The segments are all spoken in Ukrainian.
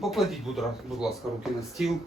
Покладіть, будь ласка, руки на стіл.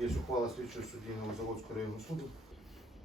Є ухвала слідчого судді Новозаводського районного суду.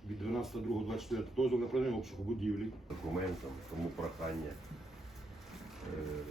від 12.02.24 дозвіл на проведення обшуку будівлі. документам, тому прохання. е,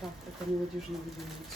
Так, это молодежный будильник.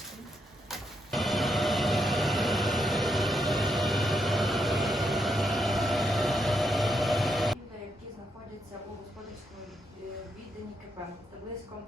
Близько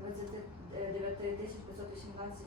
29 518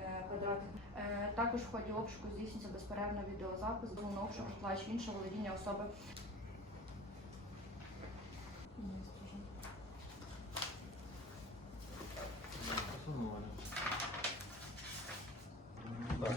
е, квадратних. Е, Також в ході обшуку здійснюється безперервно відеозапис, було на обшук житла чи іншого володіння особи. Так,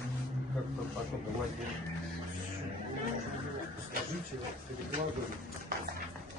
как-то так.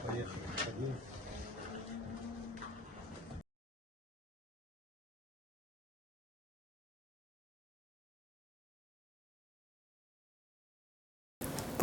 Поехали. Один.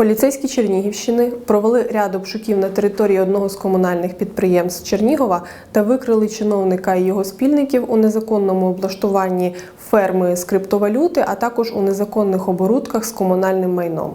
Поліцейські Чернігівщини провели ряд обшуків на території одного з комунальних підприємств Чернігова та викрили чиновника і його спільників у незаконному облаштуванні ферми з криптовалюти, а також у незаконних оборудках з комунальним майном.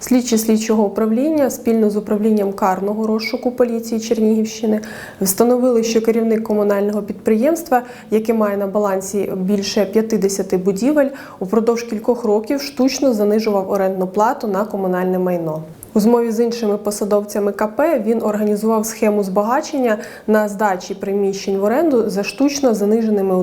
Слідчі слідчого управління спільно з управлінням карного розшуку поліції Чернігівщини встановили, що керівник комунального підприємства, яке має на балансі більше 50 будівель, упродовж кількох років штучно занижував орендну плату на комунальне майно. У змові з іншими посадовцями КП він організував схему збагачення на здачі приміщень в оренду за штучно заниженими у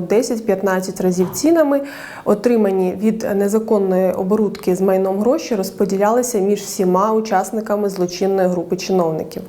10-15 разів цінами. Отримані від незаконної оборудки з майном гроші розподілялися між всіма учасниками злочинної групи чиновників.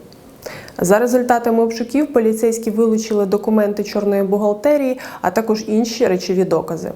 За результатами обшуків поліцейські вилучили документи чорної бухгалтерії, а також інші речові докази.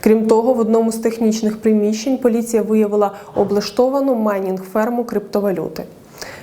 Крім того, в одному з технічних приміщень поліція виявила облаштовану майнінг-ферму криптовалюти.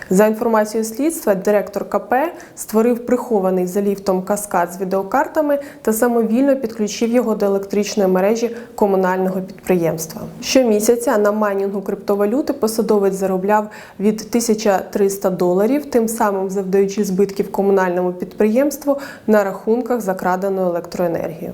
За інформацією слідства, директор КП створив прихований за ліфтом каскад з відеокартами та самовільно підключив його до електричної мережі комунального підприємства. Щомісяця на майнінгу криптовалюти посадовець заробляв від 1300 доларів, тим самим завдаючи збитків комунальному підприємству на рахунках за крадену електроенергію.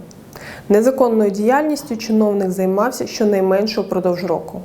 Незаконною діяльністю чиновник займався щонайменше упродовж року.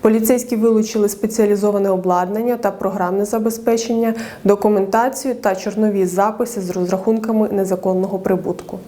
Поліцейські вилучили спеціалізоване обладнання та програмне забезпечення, документацію та чорнові записи з розрахунками незаконного прибутку.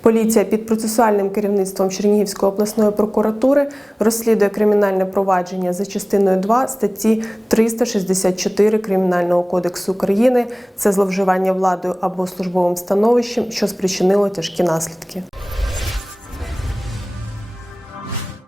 Поліція під процесуальним керівництвом Чернігівської обласної прокуратури розслідує кримінальне провадження за частиною 2 статті 364 Кримінального кодексу України. Це зловживання владою або службовим становищем, що спричинило тяжкі наслідки.